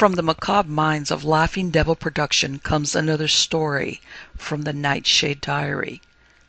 From the macabre minds of Laughing Devil Production comes another story from the Nightshade Diary.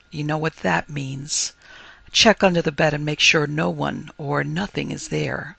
You know what that means. Check under the bed and make sure no one or nothing is there.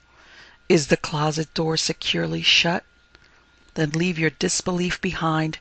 Is the closet door securely shut? Then leave your disbelief behind,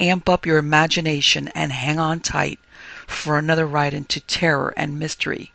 amp up your imagination, and hang on tight for another ride into terror and mystery.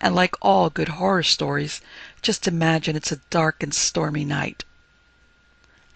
And like all good horror stories, just imagine it's a dark and stormy night.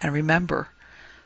And remember,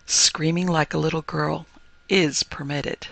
screaming like a little girl is permitted.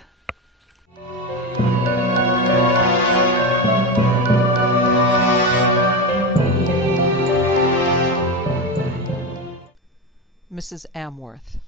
Mrs. Amworth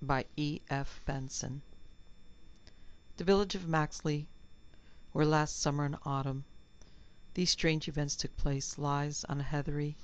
by E. F. Benson The village of Maxley, where last summer and autumn these strange events took place, lies on a heathery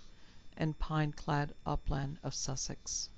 and pine clad upland of Sussex.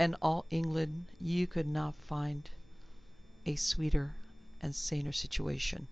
In all England you could not find a sweeter and saner situation.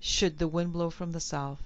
Should the wind blow from the south,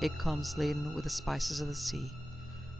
it comes laden with the spices of the sea.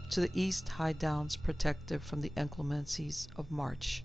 To the east high downs protected from the inclemencies of March,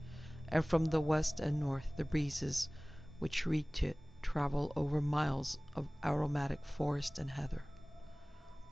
and from the west and north the breezes which reach it travel over miles of aromatic forest and heather.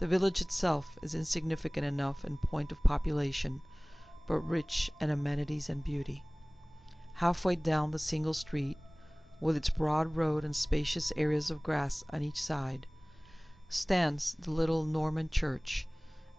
The village itself is insignificant enough in point of population, but rich in amenities and beauty. Halfway down the single street, with its broad road and spacious areas of grass on each side, stands the little Norman church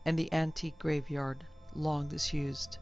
and the antique graveyard, long disused.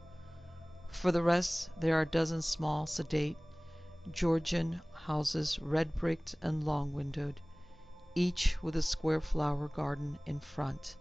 For the rest, there are a dozen small, sedate, Georgian houses, red bricked and long windowed, each with a square flower garden in front,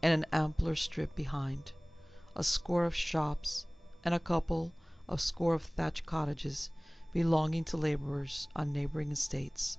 and an ampler strip behind; a score of shops, and a couple of score of thatched cottages belonging to labourers on neighbouring estates,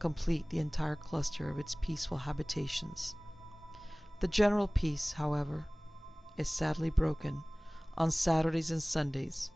complete the entire cluster of its peaceful habitations. The general peace, however, is sadly broken on Saturdays and Sundays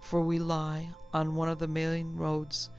for we lie on one of the main roads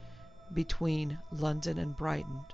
between London and Brighton,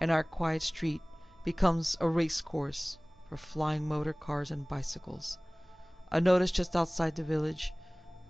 and our quiet street becomes a race course for flying motor cars and bicycles. A notice just outside the village,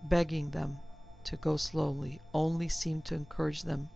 begging them to go slowly, only seemed to encourage them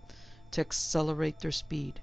to accelerate their speed,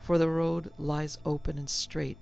for the road lies open and straight,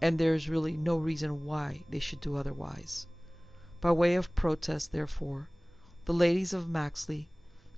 and there is really no reason why they should do otherwise. By way of protest, therefore, the ladies of Maxley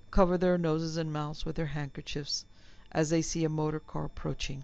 cover their noses and mouths with their handkerchiefs as they see a motor car approaching,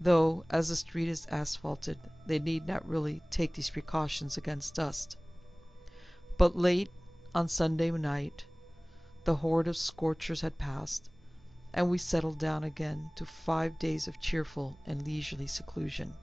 though as the street is asphalted they need not really take these precautions against dust. But late on Sunday night the horde of scorchers had passed, and we settled down again to five days of cheerful and leisurely seclusion.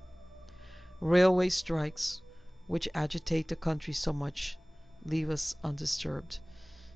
Railway strikes, which agitate the country so much, leave us undisturbed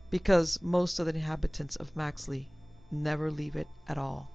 because most of the inhabitants of Maxley never leave it at all.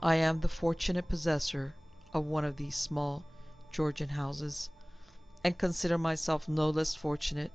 I am the fortunate possessor of one of these small Georgian houses, and consider myself no less fortunate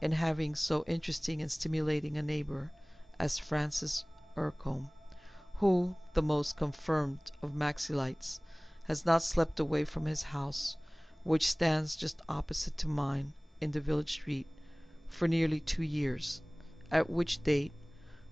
in having so interesting and stimulating a neighbour as Francis Urcombe, who, the most confirmed of Maxleyites, has not slept away from his house, which stands just opposite to mine in the village street for nearly two years, at which date,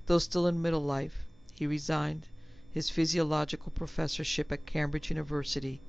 though still in middle life, he resigned his physiological professorship at Cambridge University,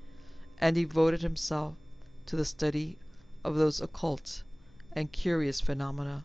and devoted himself to the study of those occult and curious phenomena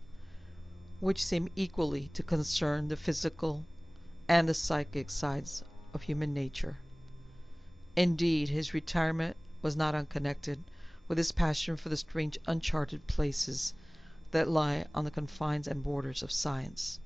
which seem equally to concern the physical and the psychic sides of human nature. Indeed, his retirement was not unconnected with his passion for the strange uncharted places that lie on the confines and borders of science,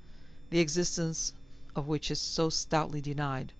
the existence of which is so stoutly denied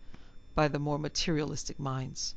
by the more materialistic minds;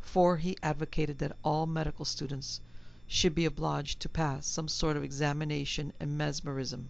for he advocated that all medical students should be obliged to pass some sort of examination in mesmerism,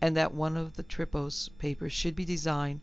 and that one of the Tripos papers should be designed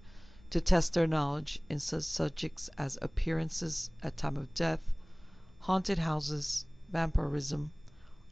to test their knowledge in such subjects as appearances at time of death, haunted houses, vampirism,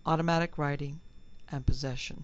automatic writing and possession.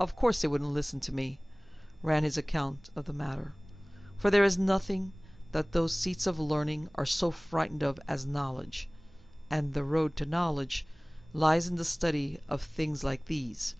Of course they wouldn't listen to me, ran his account of the matter, for there is nothing that those seats of learning are so frightened of as knowledge, and the road to knowledge lies in the study of things like these.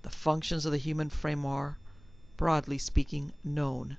The functions of the human frame are, broadly speaking, known.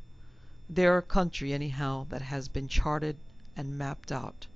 They're a country, anyhow, that has been charted and mapped out.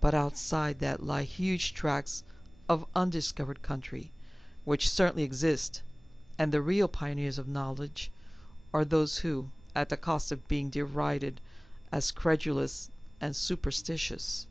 But outside that lie huge tracts of undiscovered country, which certainly exist, and the real pioneers of knowledge are those who, at the cost of being derided as credulous and superstitious,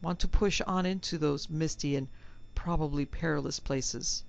want to push on into those misty and probably perilous places.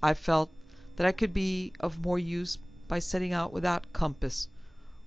I felt that I could be of more use by setting out without compass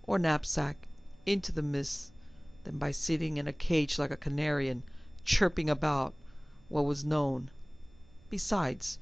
or knapsack into the mists than by sitting in a cage like a canary and chirping about what was known. Besides,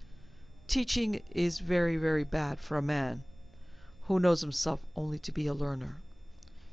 teaching is very, very bad for a man who knows himself only to be a learner.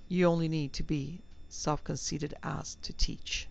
You only need to be self-conceited as to teach.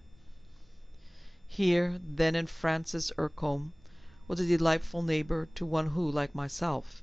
Here, then, in Francis Urcombe was a delightful neighbour to one who, like myself,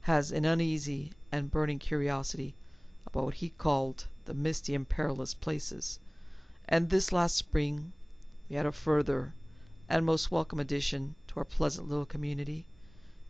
has an uneasy and burning curiosity about what he called the misty and perilous places. And this last spring we had a further and most welcome addition to our pleasant little community,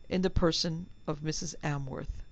in the person of Mrs. Amworth,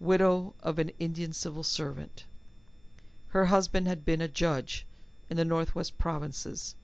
widow of an Indian civil servant. Her husband had been a judge in the North West Provinces,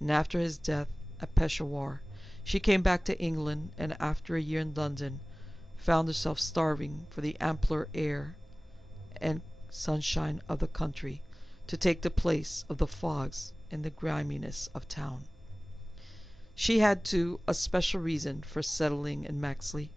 and after his death at Peshawar she came back to England, and after a year in London found herself starving for the ampler air and sunshine of the country to take the place of the fogs and the griminess of town. She had, too, a special reason for settling in Maxley,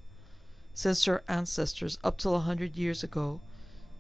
since her ancestors up till a hundred years ago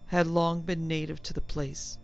had long been native to the place,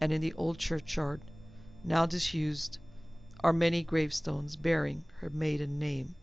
and in the old churchyard, now disused, are many gravestones bearing her maiden name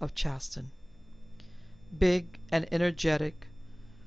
of Chaston. Big and energetic,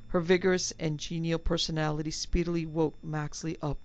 her vigorous and genial personality speedily woke Maxley up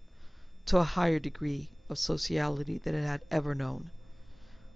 to a higher degree of sociality than it had ever known.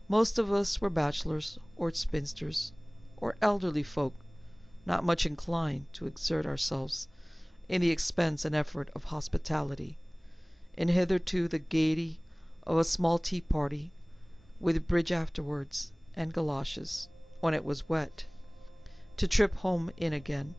Most of us were bachelors, or spinsters, or elderly folk, not much inclined to exert ourselves in the expense and effort of hospitality, and hitherto the gaiety of a small tea party, with bridge afterwards, and goloshes, when it was wet. To trip home in again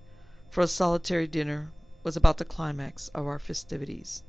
for a solitary dinner was about the climax of our festivities.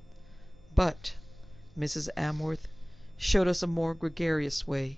But Mrs. Amworth showed us a more gregarious way,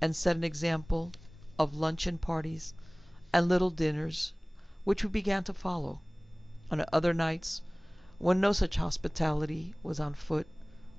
and set an example of luncheon parties and little dinners which we began to follow. On other nights, when no such hospitality was on foot,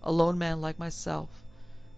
a lone man like myself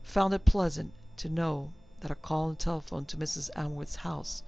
found it pleasant to know that a call and telephone to Mrs. Amworth's house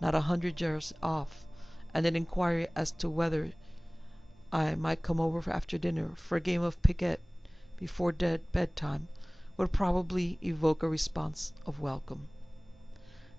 not a hundred yards off, and an inquiry as to whether I might come over after dinner for a game of piquet before dead bedtime would probably evoke a response of welcome.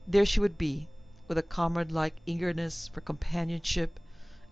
There she would be, with a comrade like eagerness for companionship,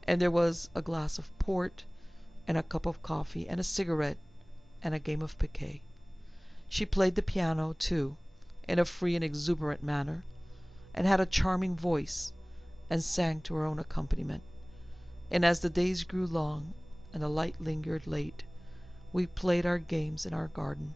and there was a glass of port, and a cup of coffee, and a cigarette, and a game of piquet. She played the piano, too, in a free and exuberant manner and had a charming voice, and sang to her own accompaniment. And as the days grew long, and the light lingered late, we played our games in our garden,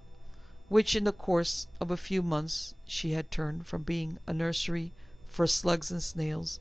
which in the course of a few months she had turned from being a nursery for slugs and snails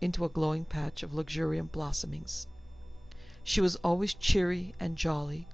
into a glowing patch of luxuriant blossomings. She was always cheery and jolly.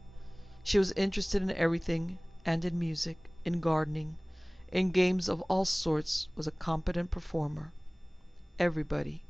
She was interested in everything, and in music, in gardening, in games of all sorts was a competent performer. Everybody,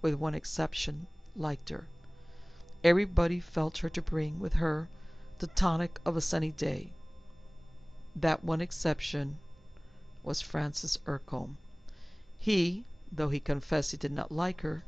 with one exception, liked her. Everybody felt her to bring with her the tonic of a sunny day. That one exception was Francis Urcombe. He, though he confessed he did not like her,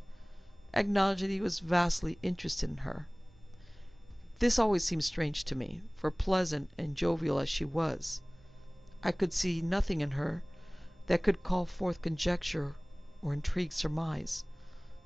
acknowledged that he was vastly interested in her. This always seemed strange to me, for pleasant and jovial as she was, I could see nothing in her that could call forth conjecture or intrigue surmise,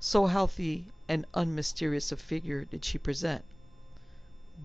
so healthy and unmysterious a figure did she present.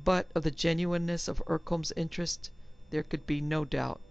But of the genuineness of Urcombe's interest there could be no doubt.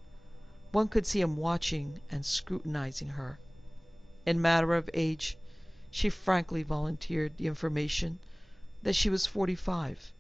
One could see him watching and scrutinizing her. In matter of age, she frankly volunteered the information that she was forty five.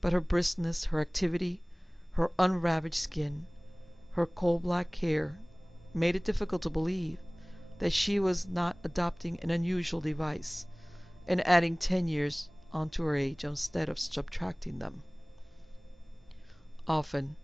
But her briskness, her activity, her unravaged skin, Her coal black hair made it difficult to believe that she was not adopting an unusual device, and adding ten years on to her age instead of subtracting them. Often,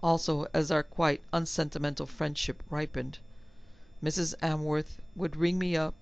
also, as our quite unsentimental friendship ripened, Mrs. Amworth would ring me up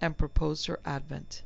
and propose her advent.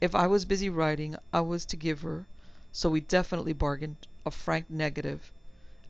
If I was busy writing, I was to give her, so we definitely bargained, a frank negative,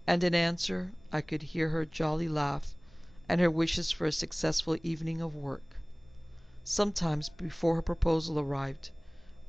and in answer I could hear her jolly laugh and her wishes for a successful evening of work. Sometimes, before her proposal arrived,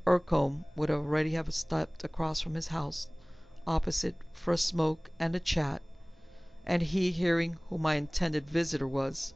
Urcombe would already have stepped across from his house opposite for a smoke and a chat, and he, hearing who my intended visitor was,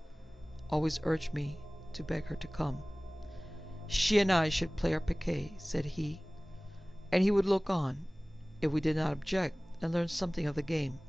always urged me to beg her to come. She and I should play our piquet, said he, and he would look on, if we did not object, and learn something of the game.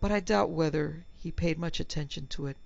But I doubt whether he paid much attention to it,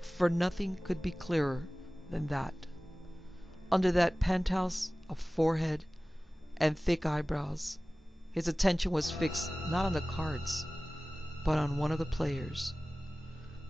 for nothing could be clearer than that. Under that penthouse of forehead and thick eyebrows, his attention was fixed not on the cards, but on one of the players.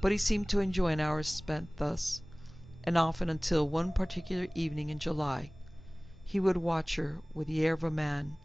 But he seemed to enjoy an hour spent thus, and often until one particular evening in July he would watch her with the air of a man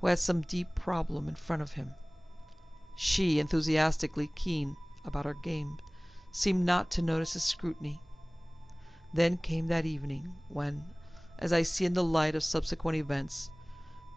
who has some deep problem in front of him. She, enthusiastically keen about her game, seemed not to notice his scrutiny. Then came that evening when, as I see in the light of subsequent events,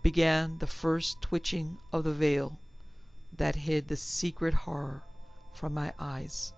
began the first twitching of the veil that hid the secret horror from my eyes.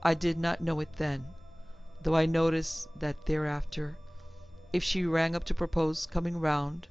I did not know it then, though I noticed that thereafter, if she rang up to propose coming round,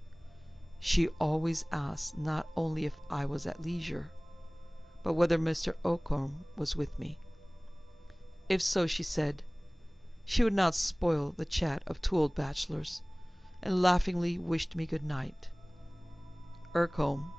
she always asked not only if I was at leisure, but whether Mr. Urcombe was with me. If so, she said, she would not spoil the chat of two old bachelors, and laughingly wished me good night. Urcombe,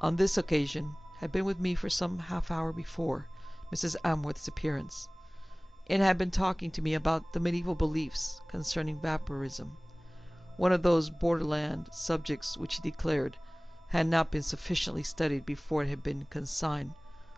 on this occasion, had been with me for some half hour before Mrs. Amworth's appearance, and had been talking to me about the medieval beliefs concerning vampirism, one of those borderland subjects which he declared had not been sufficiently studied before it had been consigned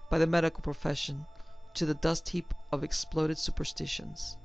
by the medical profession to the dust heap of exploded superstitions.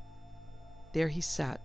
There he sat,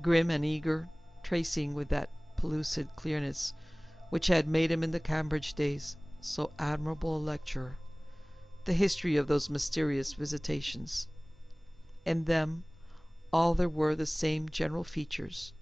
grim and eager, tracing with that pellucid clearness which had made him in the Cambridge days so admirable a lecturer, the history of those mysterious visitations. In them all there were the same general features.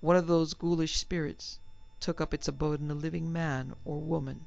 One of those ghoulish spirits took up its abode in a living man or woman,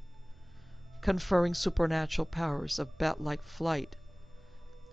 conferring supernatural powers of bat like flight,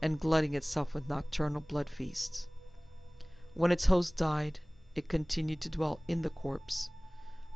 and glutting itself with nocturnal blood feasts. When its host died, it continued to dwell in the corpse,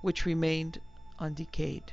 which remained undecayed.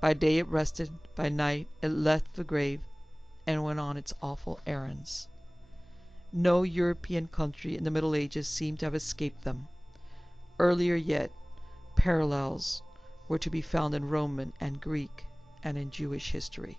By day it rested, by night it left the grave and went on its awful errands. No European country in the Middle Ages seemed to have escaped them. Earlier yet, parallels were to be found in Roman and Greek and in Jewish history.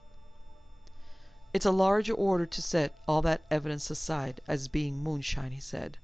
It's a large order to set all that evidence aside as being moonshine, he said.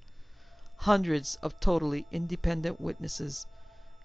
Hundreds of totally independent witnesses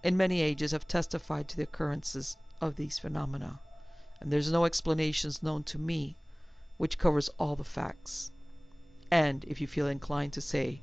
in many ages have testified to the occurrences of these phenomena, and there's no explanations known to me which covers all the facts. And if you feel inclined to say,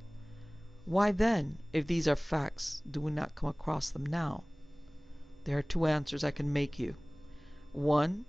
why then, if these are facts, do we not come across them now? There are two answers I can make you. One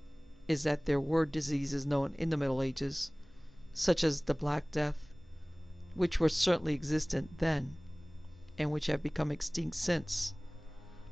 is that there were diseases known in the Middle Ages, such as the Black Death, which were certainly existent then, and which have become extinct since.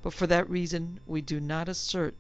But for that reason we do not assert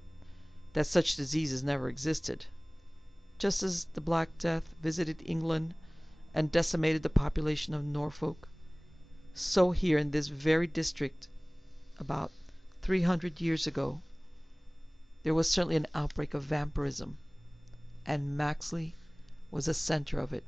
that such diseases never existed. Just as the Black Death visited England and decimated the population of Norfolk, so here in this very district, about three hundred years ago, there was certainly an outbreak of vampirism, and Maxley was the center of it.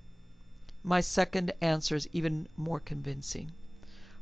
My second answer is even more convincing.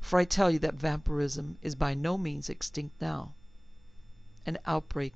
For I tell you that vampirism is by no means extinct now. An outbreak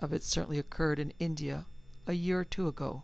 of it certainly occurred in India a year or two ago.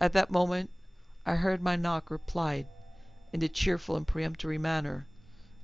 At that moment I heard my knock replied in the cheerful and peremptory manner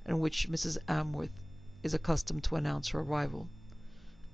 in which Mrs. Amworth is accustomed to announce her arrival,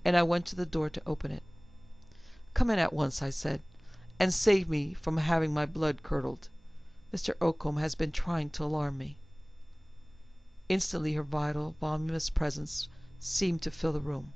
and I went to the door to open it. Come in at once, I said, and save me from having my blood curdled. Mr. Urcombe has been trying to alarm me. Instantly her vital, voluminous presence seemed to fill the room.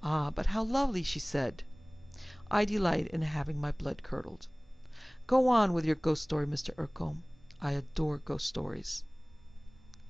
"Ah, but how lovely!" she said. "I delight in having my blood curdled. Go on with your ghost story, Mr. Urcombe. I adore ghost stories."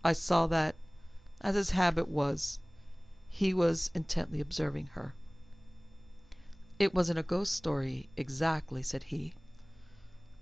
I saw that, as his habit was, he was intently observing her. "It wasn't a ghost story, exactly," said he.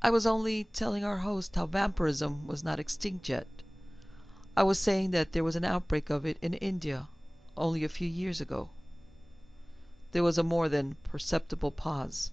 "I was only telling our host how vampirism was not extinct yet. I was saying that there was an outbreak of it in India only a few years ago." There was a more than perceptible pause,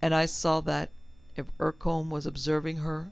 and I saw that, if Urcombe was observing her,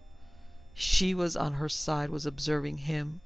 she was on her side was observing him,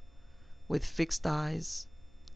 with fixed eyes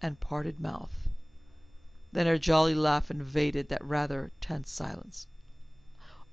and parted mouth. Then her jolly laugh invaded that rather tense silence.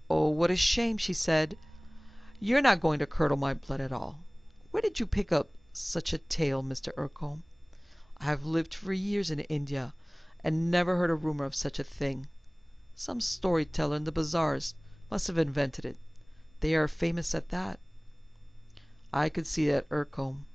"Oh, what a shame!" she said. "You're not going to curdle my blood at all. Where did you pick up such a tale, Mr. Urcombe? I have lived for years in India, and never heard a rumour of such a thing. Some story teller in the bazaars must have invented it. They are famous at that." I could see that Urcombe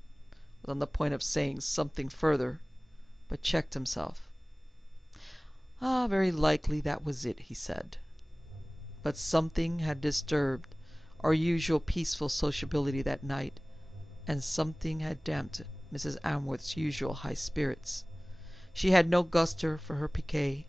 was on the point of saying something further, but checked himself. Ah, very likely that was it, he said. But something had disturbed our usual peaceful sociability that night, and something had damped Mrs. Amworth's usual high spirits. She had no guster for her piquet,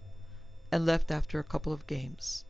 and left after a couple of games.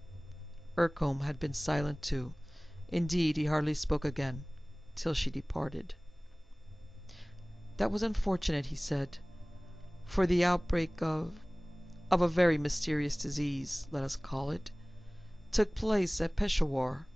Urcombe had been silent too; indeed, he hardly spoke again till she departed. "That was unfortunate," he said, "for the outbreak of of a very mysterious disease, let us call it, took place at Peshawar,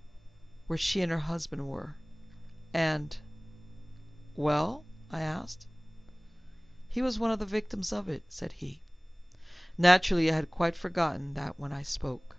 where she and her husband were, and " "Well?" I asked. "He was one of the victims of it," said he. Naturally I had quite forgotten that when I spoke.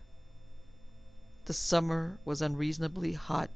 The summer was unreasonably hot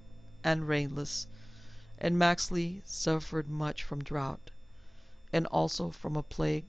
and rainless, and Maxley suffered much from drought, and also from a plague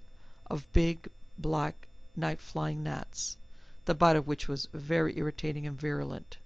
of big, black night flying gnats, the bite of which was very irritating and virulent.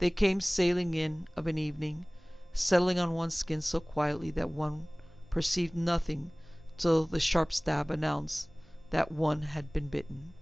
They came sailing in of an evening, settling on one's skin so quietly that one perceived nothing till the sharp stab announced that one had been bitten.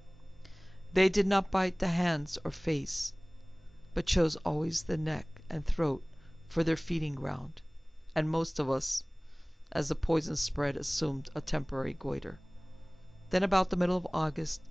They did not bite the hands or face, but chose always the neck and throat for their feeding ground, and most of us, as the poison spread, assumed a temporary goitre. Then about the middle of August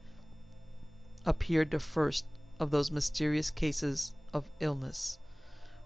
appeared the first of those mysterious cases of illness,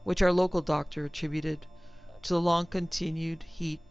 which our local doctor attributed to the long continued heat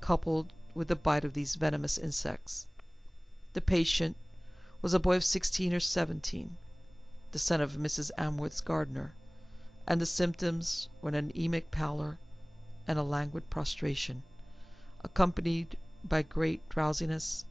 coupled with the bite of these venomous insects. The patient was a boy of sixteen or seventeen, the son of Mrs. Amworth's gardener, and the symptoms were an anemic pallor and a languid prostration, accompanied by great drowsiness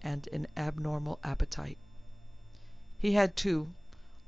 and an abnormal appetite. He had, too,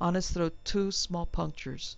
on his throat two small punctures,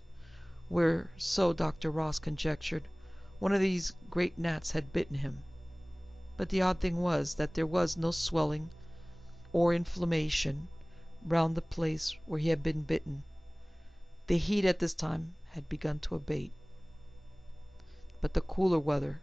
where, so Dr. Ross conjectured, one of these great gnats had bitten him. But the odd thing was that there was no swelling or inflammation round the place where he had been bitten. The heat at this time had begun to abate, but the cooler weather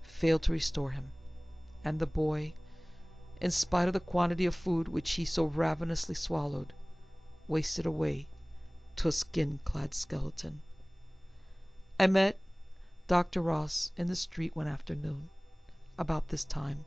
failed to restore him, and the boy, in spite of the quantity of food which he so ravenously swallowed, wasted away to a skin clad skeleton. I met Dr. Ross in the street one afternoon, about this time,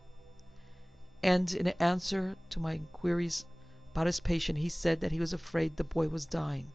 and in answer to my inquiries about his patient, he said that he was afraid the boy was dying.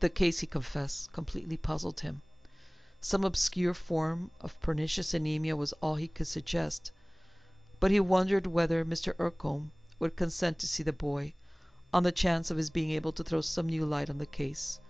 The case, he confessed, completely puzzled him. Some obscure form of pernicious anemia was all he could suggest, but he wondered whether Mr. Urcombe would consent to see the boy, on the chance of his being able to throw some new light on the case;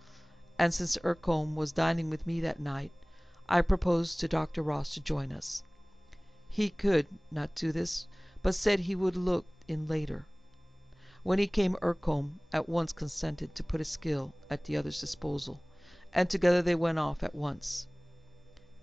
and since Urcombe was dining with me that night, I proposed to Dr. Ross to join us. He could not do this, but said he would look in later. When he came, Urcombe at once consented to put his skill at the other's disposal, and together they went off at once.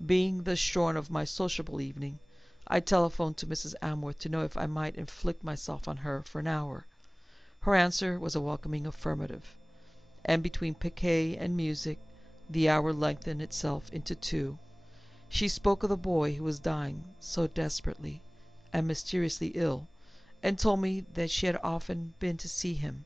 Being thus shorn of my sociable evening, I telephoned to Mrs. Amworth to know if I might inflict myself on her for an hour. Her answer was a welcoming affirmative, and between piquet and music the hour lengthened itself into two. She spoke of the boy who was dying so desperately and mysteriously ill, and told me that she had often been to see him,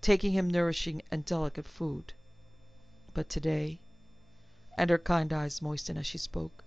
taking him nourishing and delicate food. But to day and her kind eyes moistened as she spoke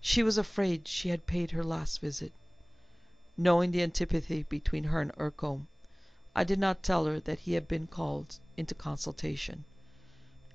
she was afraid she had paid her last visit. Knowing the antipathy between her and Urcombe, I did not tell her that he had been called into consultation,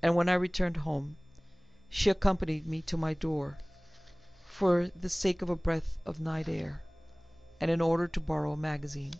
and when I returned home she accompanied me to my door, for the sake of a breath of night air, and in order to borrow a magazine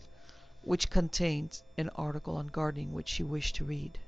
which contained an article on gardening which she wished to read.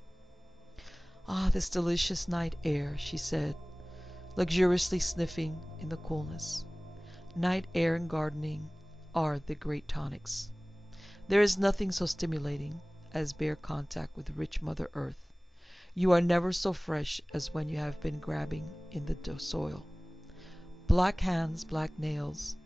"Ah, this delicious night air!" she said, luxuriously sniffing in the coolness. "Night air and gardening are the great tonics. There is nothing so stimulating as bare contact with rich Mother Earth. You are never so fresh as when you have been grabbing in the soil. Black hands, black nails,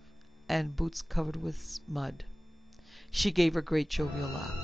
and boots covered with mud." She gave her great jovial laugh.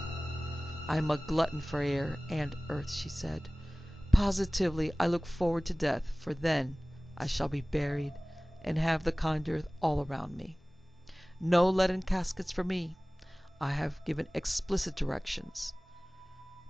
"I am a glutton for air and earth," she said. Positively I look forward to death, for then I shall be buried and have the kind earth all around me. No leaden caskets for me. I have given explicit directions.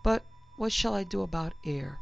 But what shall I do about air?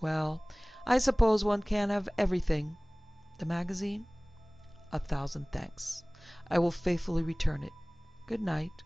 Well, I suppose one can't have everything. The magazine? A thousand thanks. I will faithfully return it. Good night.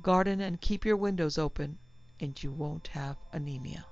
Garden and keep your windows open, and you won't have anemia.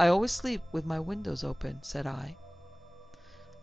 "I always sleep with my windows open," said I.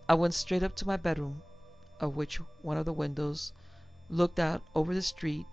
I went straight up to my bedroom, of which one of the windows looked out over the street,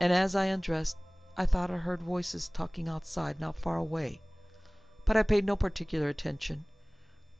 and as I undressed I thought I heard voices talking outside not far away, but I paid no particular attention,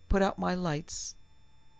put out my lights,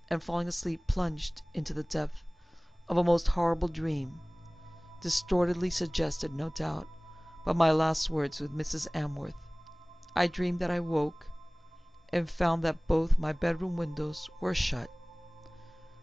and falling asleep plunged into the depth of a most horrible dream, distortedly suggested, no doubt, by my last words with Mrs. Amworth. I dreamed that I woke, and found that both my bedroom windows were shut.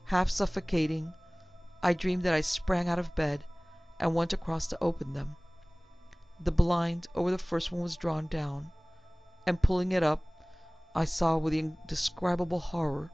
Half suffocating, I dreamed that I sprang out of bed and went across to open them. The blind over the first one was drawn down, and pulling it up, I saw with the indescribable horror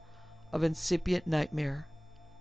of incipient nightmare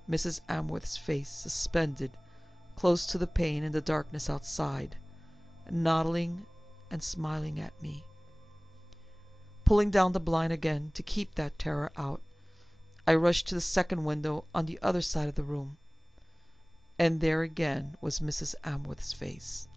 Mrs. Amworth's face suspended close to the pane in the darkness outside, nodding and smiling at me. Pulling down the blind again to keep that terror out, I rushed to the second window on the other side of the room, and there again was Mrs. Amworth's face.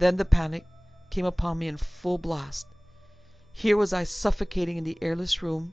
Then the panic came upon me in full blast. Here was I suffocating in the airless room,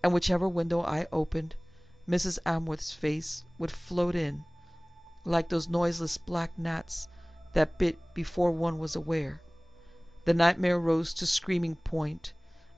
and whichever window I opened, Mrs. Amworth's face would float in, like those noiseless black gnats that bit before one was aware. The nightmare rose to screaming point,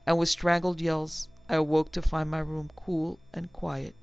and with strangled yells I awoke to find my room cool and quiet,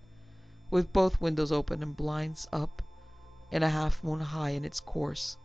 with both windows open and blinds up, and a half moon high in its course,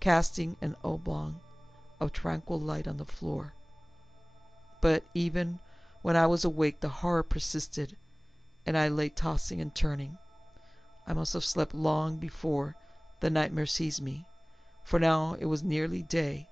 casting an oblong of tranquil light on the floor. But even when I was awake the horror persisted, and I lay tossing and turning. I must have slept long before the nightmare seized me, for now it was nearly day,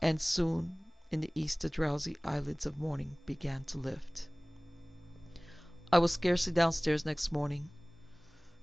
and soon in the east the drowsy eyelids of morning began to lift. I was scarcely downstairs next morning,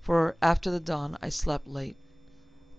for after the dawn I slept late,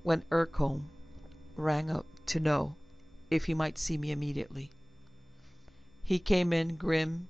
when Urcombe rang up to know if he might see me immediately. He came in grim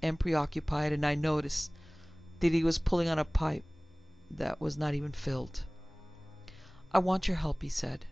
and preoccupied, and I noticed that he was pulling on a pipe that was not even filled. "I want your help," he said,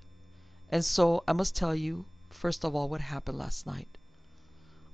"and so I must tell you first of all what happened last night.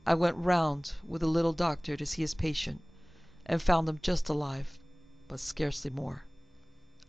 I went round with the little doctor to see his patient, and found him just alive, but scarcely more.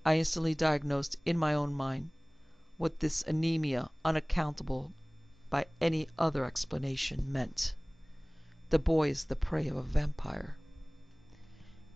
I instantly diagnosed in my own mind what this anemia, unaccountable by any other explanation, meant. The boy is the prey of a vampire.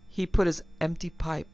He put his empty pipe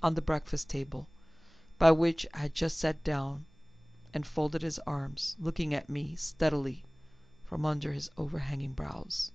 on the breakfast table, by which I had just sat down, and folded his arms, looking at me steadily from under his overhanging brows.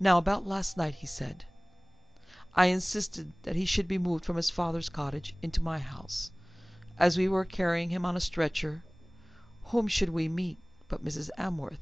"Now about last night," he said. "I insisted that he should be moved from his father's cottage into my house, as we were carrying him on a stretcher, Whom should we meet but Mrs. Amworth?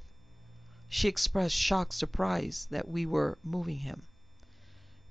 She expressed shocked surprise that we were moving him.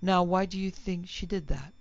Now, why do you think she did that?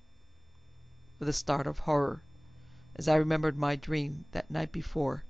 With a start of horror, as I remembered my dream that night before,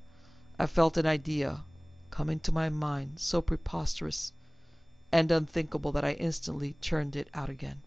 I felt an idea come into my mind so preposterous and unthinkable that I instantly turned it out again.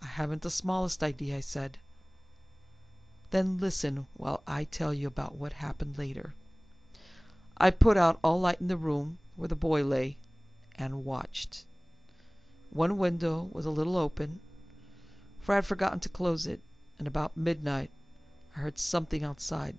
"I haven't the smallest idea," I said. "Then listen while I tell you about what happened later." I put out all light in the room where the boy lay, and watched. One window was a little open, for I had forgotten to close it, and about midnight I heard something outside,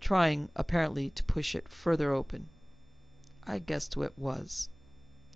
trying apparently to push it further open. I guessed who it was.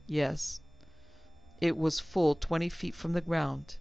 Yes, it was full twenty feet from the ground,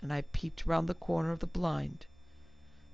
and I peeped round the corner of the blind.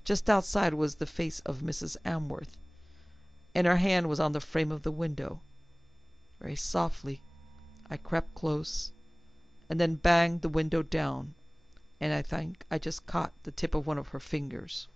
Just outside was the face of Mrs. Amworth, and her hand was on the frame of the window. Very softly I crept close, and then banged the window down, and I think I just caught the tip of one of her fingers.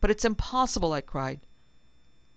"But it's impossible!" I cried.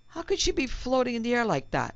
"How could she be floating in the air like that?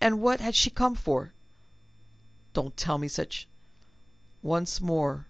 And what had she come for? Don't tell me such " Once more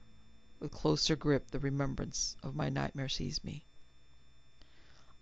with closer grip the remembrance of my nightmare seized me.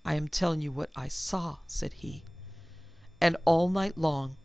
"I am telling you what I saw," said he. "And all night long,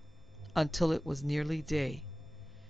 until it was nearly day,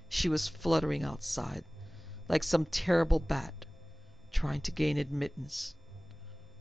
she was fluttering outside, like some terrible bat, trying to gain admittance.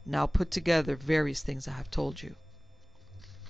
Now put together various things I have told you."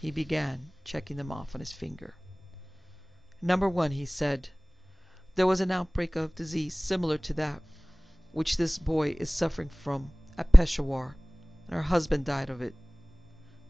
He began, checking them off on his finger. "Number one," he said, "there was an outbreak of disease similar to that which this boy is suffering from at Peshawar, and her husband died of it.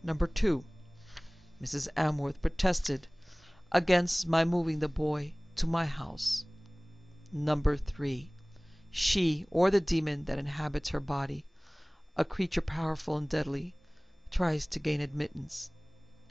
Number two, Mrs. Amworth protested against my moving the boy to my house. Number three, she, or the demon that inhabits her body, a creature powerful and deadly, tries to gain admittance.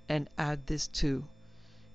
And add this too.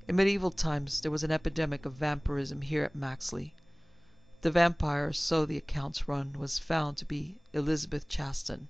In medieval times there was an epidemic of vampirism here at Maxley. The vampire, so the accounts run, was found to be Elizabeth Chaston.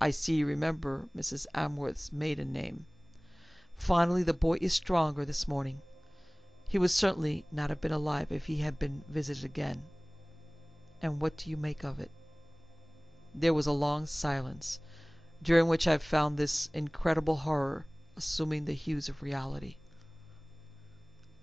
I see you remember Mrs. Amworth's maiden name. Finally, the boy is stronger this morning. He would certainly not have been alive if he had been visited again. And what do you make of it?" There was a long silence, during which I found this incredible horror assuming the hues of reality.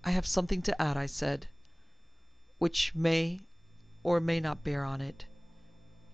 "I have something to add," I said, "which may or may not bear on it.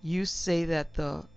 You say that the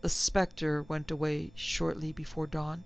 the spectre went away shortly before dawn?"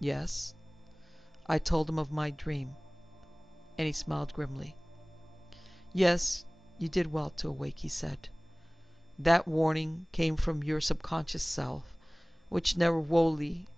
"Yes." I told him of my dream, and he smiled grimly. "Yes, you did well to awake," he said. "That warning came from your subconscious self, which never wholly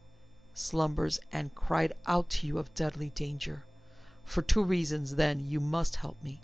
slumbers, and cried out to you of deadly danger. For two reasons, then, you must help me: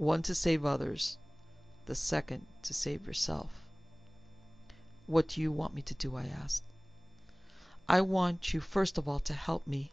one to save others, the second to save yourself." "What do you want me to do?" I asked. "I want you first of all to help me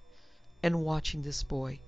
in watching this boy,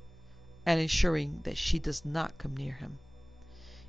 and ensuring that she does not come near him.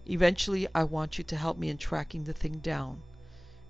Eventually I want you to help me in tracking the thing down,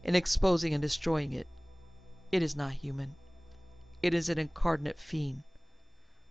in exposing and destroying it. It is not human. It is an incarnate fiend.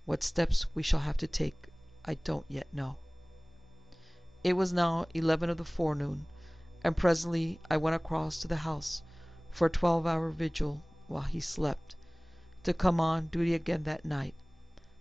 What steps we shall have to take I don't yet know." It was now eleven of the forenoon, and presently I went across to the house for a twelve hour vigil while he slept, to come on duty again that night,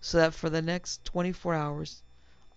so that for the next twenty four hours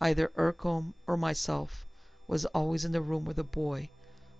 either Urcombe or myself was always in the room where the boy,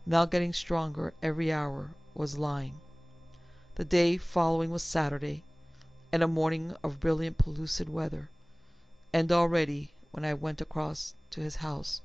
now getting stronger every hour, was lying. The day following was Saturday and a morning of brilliant pellucid weather, and already, when I went across to his house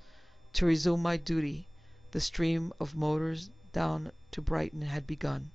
to resume my duty, the stream of motors down to Brighton had begun.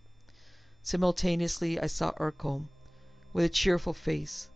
Simultaneously I saw Urcombe, with a cheerful face,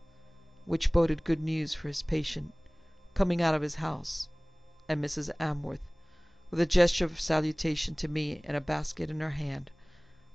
which boded good news for his patient, coming out of his house, and Mrs. Amworth, with a gesture of salutation to me and a basket in her hand,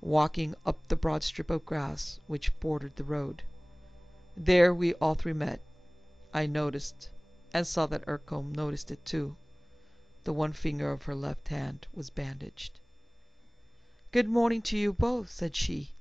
walking up the broad strip of grass which bordered the road. There we all three met. I noticed, and saw that Urcombe noticed it too. The one finger of her left hand was bandaged. "Good morning to you both," said she.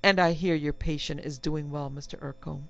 And I hear your patient is doing well, Mr. Urcombe.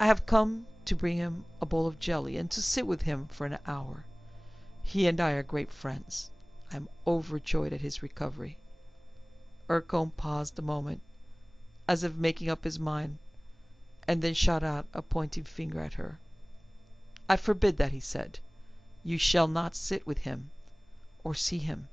I have come to bring him a bowl of jelly, and to sit with him for an hour. He and I are great friends. I am overjoyed at his recovery." Urcombe paused a moment, as if making up his mind, and then shot out a pointing finger at her. "I forbid that," he said. "You shall not sit with him, or see him,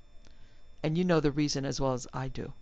and you know the reason as well as I do."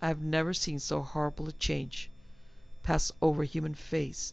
I have never seen so horrible a change pass over a human face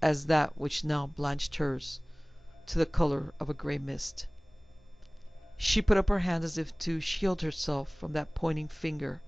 as that which now blanched hers to the colour of a grey mist. She put up her hand as if to shield herself from that pointing finger,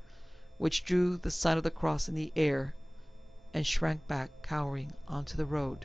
which drew the sign of the cross in the air, and shrank back cowering on to the road.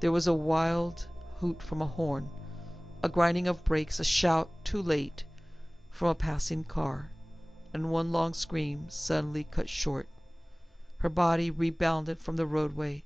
There was a wild hoot from a horn, a grinding of brakes, a shout, too late, from a passing car, and one long scream suddenly cut short. Her body rebounded from the roadway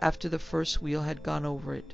after the first wheel had gone over it,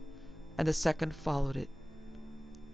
and the second followed it.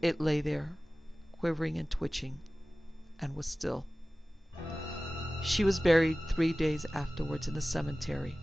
It lay there, quivering and twitching, and was still. She was buried three days afterwards in the cemetery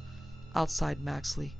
outside Maxley,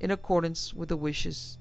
in accordance with the wishes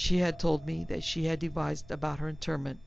she had told me that she had devised about her interment,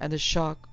and the shock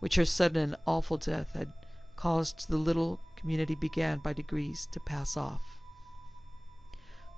which her sudden and awful death had caused to the little community began by degrees to pass off.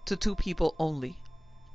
To two people only,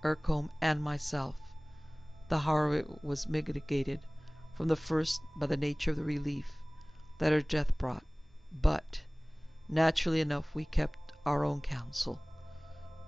Urcombe and myself, the horror was mitigated from the first by the nature of the relief that her death brought, but, naturally enough, we kept our own counsel,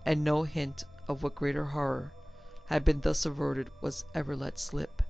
and no hint of what greater horror had been thus averted was ever let slip.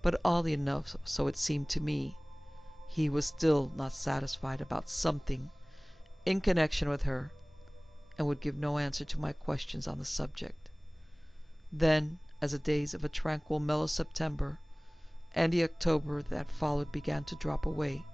But oddly enough, so it seemed to me, he was still not satisfied about something in connection with her and would give no answer to my questions on the subject. Then, as the days of a tranquil, mellow September and the October that followed began to drop away,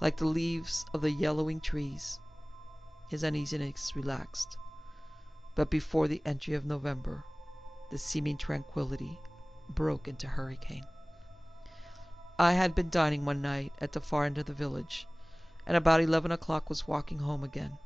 like the leaves of the yellowing trees, his uneasiness relaxed. But before the entry of November, the seeming tranquillity broke into hurricane. I had been dining one night at the far end of the village, and about eleven o'clock was walking home again.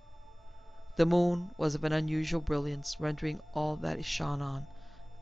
The moon was of an unusual brilliance, rendering all that it shone on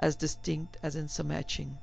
as distinct as in some etching.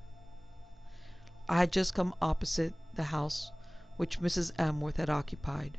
I had just come opposite the house which Mrs. Amworth had occupied,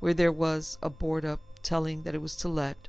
where there was a board up telling that it was to let,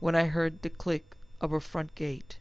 when I heard the click of her front gate,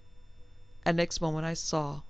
and next moment I saw,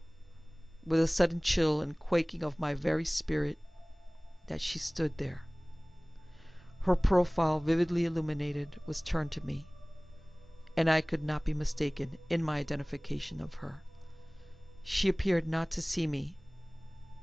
with a sudden chill and quaking of my very spirit, that she stood there. Her profile, vividly illuminated, was turned to me, and I could not be mistaken in my identification of her. She appeared not to see me;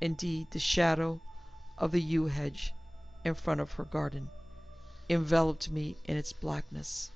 indeed, the shadow of the yew hedge in front of her garden enveloped me in its blackness,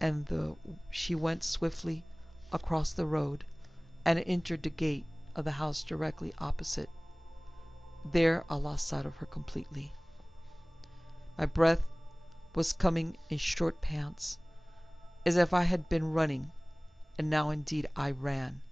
and the, she went swiftly across the road and entered the gate of the house directly opposite. There I lost sight of her completely. My breath was coming in short pants, as if I had been running, and now indeed I ran,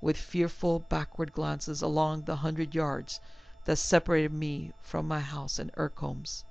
with fearful backward glances along the hundred yards that separated me from my house and Urcombe's.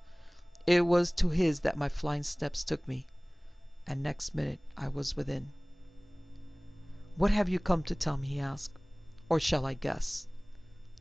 It was to his that my flying steps took me, and next minute I was within. "What have you come to tell me?" he asked. "Or shall I guess?"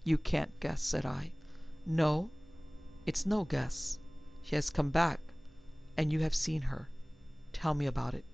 "You can't guess," said I. "No, it's no guess. She has come back, and you have seen her. Tell me about it."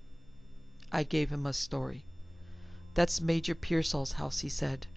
I gave him my story. "That's Major Pearsall's house," he said.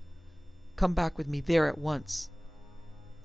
"Come back with me there at once."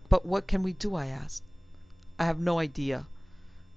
"But what can we do?" I asked. "I have no idea.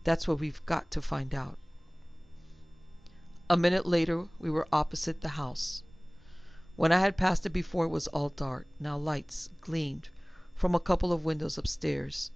That's what we've got to find out." A minute later we were opposite the house. When I had passed it before it was all dark; now lights gleamed from a couple of windows upstairs.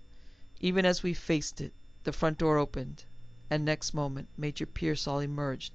Even as we faced it, the front door opened, and next moment Major Pearsall emerged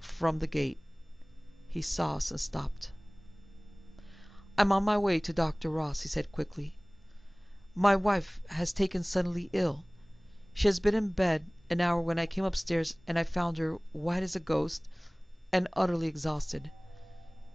from the gate. He saw us and stopped. "I'm on my way to Dr. Ross," he said quickly. "My wife has taken suddenly ill. She has been in bed an hour when I came upstairs, and I found her white as a ghost, and utterly exhausted.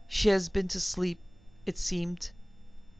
She has been to sleep, it seemed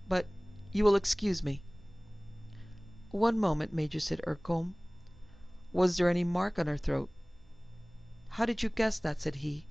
but you will excuse me." "One moment, Major," said Urcombe. Was there any mark on her throat? How did you guess that? said he.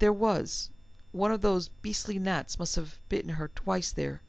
There was. One of those beastly gnats must have bitten her twice there.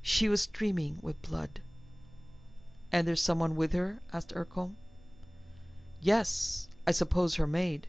She was streaming with blood. "And there's some one with her?" asked Urcombe. "Yes. I suppose her maid."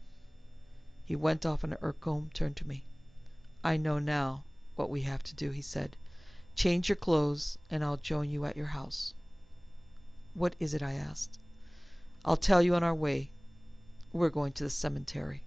He went off, and Urcombe turned to me. "I know now what we have to do," he said. "Change your clothes, and I'll join you at your house." "What is it?" I asked. "I'll tell you on our way. We're going to the cemetery."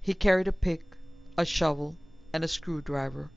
He carried a pick, a shovel, and a screw driver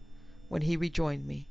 when he rejoined me,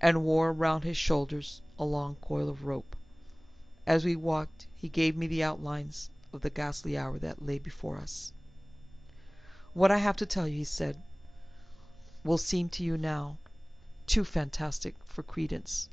and wore round his shoulders a long coil of rope. As we walked he gave me the outlines of the ghastly hour that lay before us. "What I have to tell you," he said, "will seem to you now too fantastic for credence.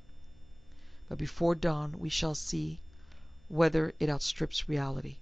But before dawn we shall see whether it outstrips reality.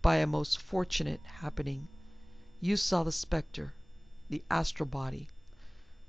By a most fortunate happening you saw the spectre, the astral body,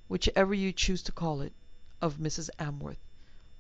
whichever you choose to call it, of Mrs. Amworth,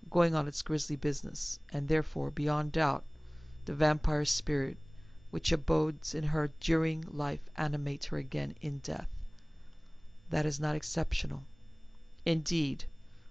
going on its grisly business, and therefore, beyond doubt, the vampire spirit which abodes in her during life animates her again in death. That is not exceptional. Indeed,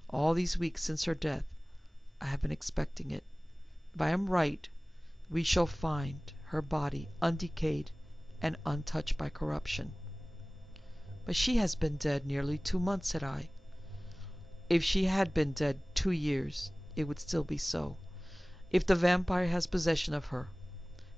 all these weeks since her death, I have been expecting it. If I am right, we shall find her body undecayed and untouched by corruption. But she has been dead nearly two months, said I. If she had been dead two years, it would still be so, if the vampire has possession of her.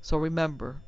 So remember,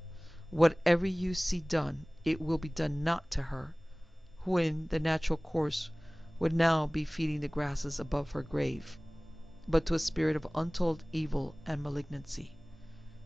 whatever you see done, it will be done not to her, who in the natural course would now be feeding the grasses above her grave, but to a spirit of untold evil and malignancy,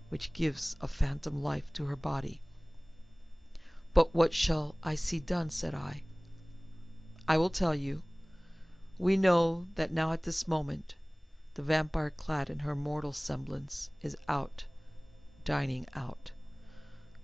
which gives a phantom life to her body. But what shall I see done? said I. I will tell you. We know that now at this moment the vampire clad in her mortal semblance is out, dining out.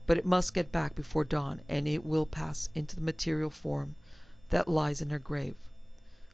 But it must get back before dawn, and it will pass into the material form that lies in her grave.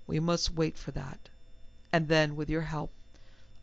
We must wait for that, and then, with your help,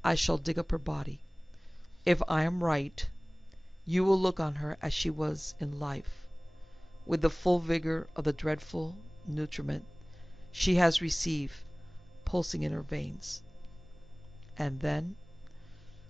I shall dig up her body. If I am right, you will look on her as she was in life with the full vigor of the dreadful nutriment she has received pulsing in her veins. And then,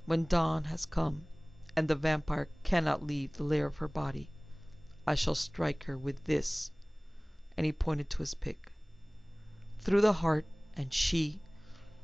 when dawn has come and the vampire cannot leave the lair of her body, I shall strike her with this, and he pointed to his pick, through the heart, and she,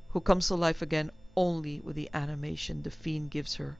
who comes to life again only with the animation the fiend gives her,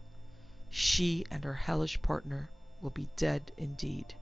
she and her hellish partner will be dead indeed.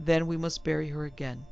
Then we must bury her again,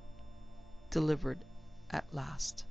delivered at last.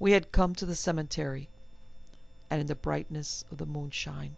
We had come to the cemetery, and in the brightness of the moonshine,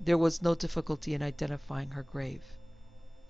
there was no difficulty in identifying her grave.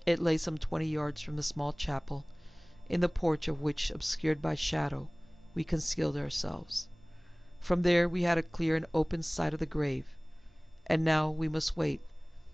It lay some twenty yards from the small chapel, in the porch of which, obscured by shadow, we concealed ourselves. From there we had a clear and open sight of the grave, and now we must wait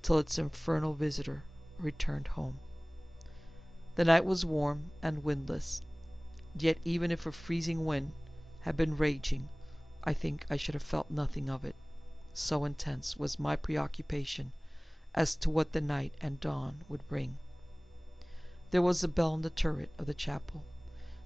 till its infernal visitor returned home. The night was warm and windless, yet even if a freezing wind had been raging, I think I should have felt nothing of it, so intense was my preoccupation as to what the night and dawn would bring. There was a bell in the turret of the chapel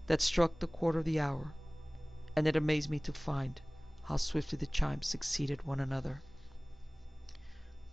that struck the quarter of the hour, and it amazed me to find how swiftly the chimes succeeded one another.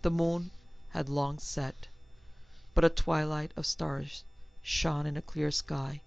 The moon had long set, but a twilight of stars shone in a clear sky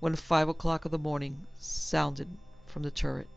when five o'clock of the morning sounded from the turret.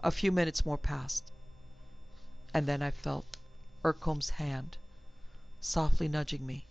A few minutes more passed, and then I felt Urcombe's hand softly nudging me,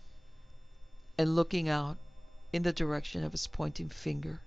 and looking out in the direction of his pointing finger,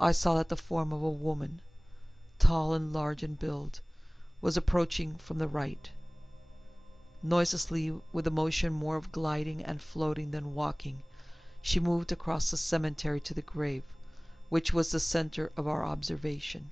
I saw that the form of a woman, tall and large in build, was approaching from the right. Noiselessly, with a motion more of gliding and floating than walking, she moved across the cemetery to the grave, which was the centre of our observation.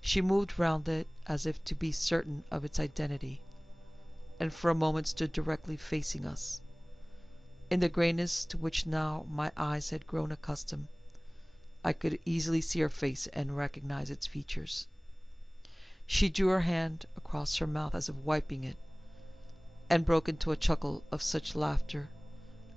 She moved round it as if to be certain of its identity, and for a moment stood directly facing us. In the greyness to which now my eyes had grown accustomed, I could easily see her face and recognize its features. She drew her hand across her mouth as if wiping it, and broke into a chuckle of such laughter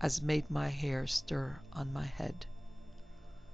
as made my hair stir on my head.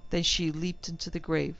Then she leaped into the grave,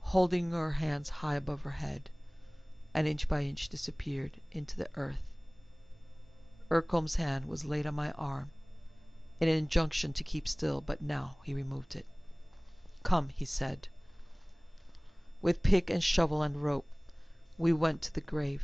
holding her hands high above her head, and inch by inch disappeared into the earth. Urcombe's hand was laid on my arm in an injunction to keep still, but now he removed it. "Come," he said. With pick and shovel and rope we went to the grave.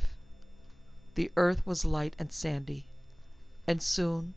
The earth was light and sandy, and soon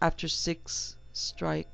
after six strike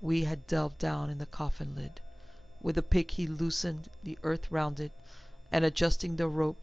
we had delved down in the coffin lid. With a pick he loosened the earth round it, and adjusting the rope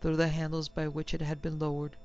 through the handles by which it had been lowered,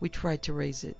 we tried to raise it.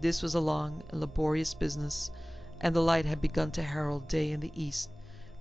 This was a long and laborious business, and the light had begun to herald day in the east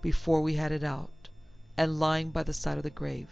before we had it out, and lying by the side of the grave.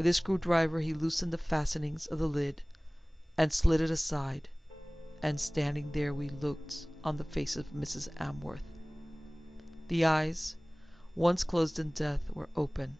With his screwdriver he loosened the fastenings of the lid and slid it aside, and standing there we looked on the face of Mrs. Amworth. The eyes, once closed in death, were open.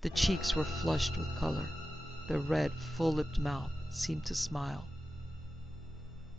The cheeks were flushed with color. The red, full lipped mouth seemed to smile.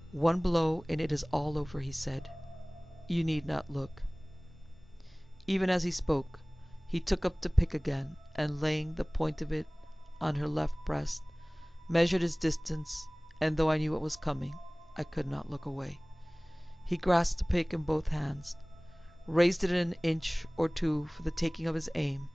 "One blow and it is all over," he said. "You need not look." Even as he spoke, he took up the pick again, and laying the point of it on her left breast, measured its distance, and though I knew what was coming, I could not look away. He grasped the pick in both hands, raised it an inch or two for the taking of his aim,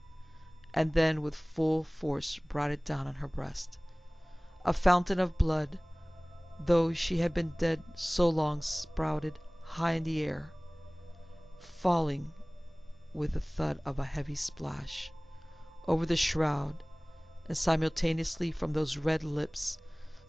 and then with full force brought it down on her breast. A fountain of blood, though she had been dead so long, spouted high in the air, falling with the thud of a heavy splash over the shroud, and simultaneously from those red lips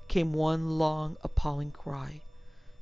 came one long appalling cry,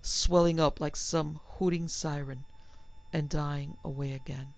swelling up like some hooting siren, and dying away again.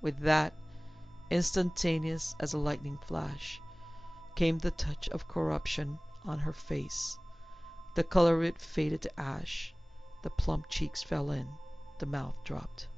With that, instantaneous as a lightning flash, came the touch of corruption on her face. The color of it faded to ash, the plump cheeks fell in, the mouth dropped.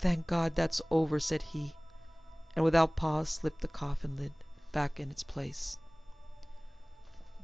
"Thank God, that's over!" said he, and without pause slipped the coffin lid back in its place.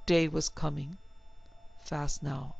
Day was coming fast now,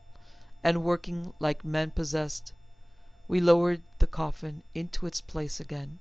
and working like men possessed, we lowered the coffin into its place again,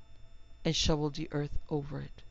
and shovelled the earth over it.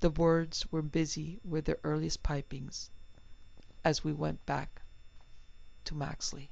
The birds were busy with their earliest pipings as we went back to Maxley.